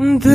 दिल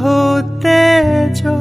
होते जो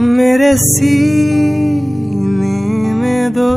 मेरे सीने में दो।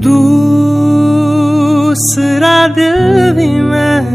दूसरा दिल भी मैं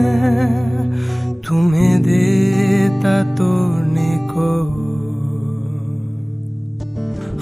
तुम्हें देता तोड़ने को।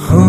हो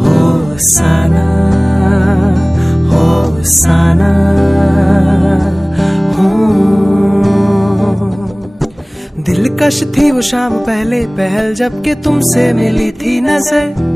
हो, साना। साना हो दिलकश थी वो शाम पहले पहल, जबकि तुमसे मिली थी नज़र।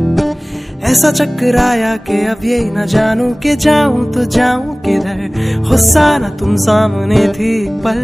ऐसा चक्कर आया कि अब ये न जानू के जाऊँ तो जाऊँ किधर। हुसाना तुम सामने थी पल,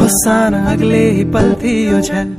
हुसाना अगले ही पल थी उछल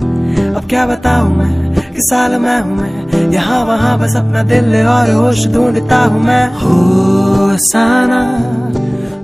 अब क्या बताऊँ मैं? कि साल मैं हूँ मैं। यहाँ वहाँ बस अपना दिल और होश ढूंढता हूँ मैं। हो साना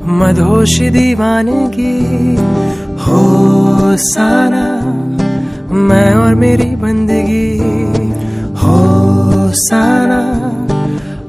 मधोश दीवाने की। हो होसाना, मैं और मेरी बंदगी। होसाना,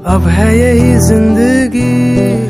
अब है यही ज़िंदगी।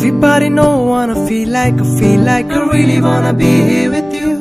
Everybody know I wanna feel like I feel like I really wanna be here with you.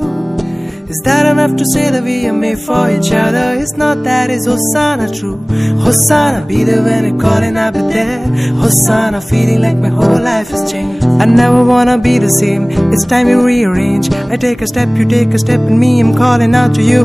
Is that enough to say that we are made for each other? It's not that, it's Hosanna true. Hosanna, be there when you're calling, I'll be there Hosanna, feeling like my whole life has changed. I never wanna be the same, it's time we rearrange. I take a step, you take a step, and me, I'm calling out to you.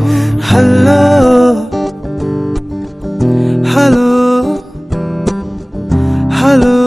Hello. Hello. Hello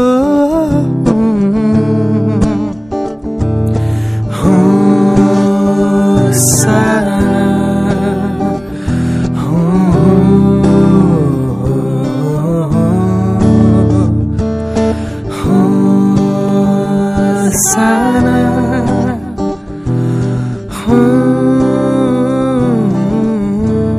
sana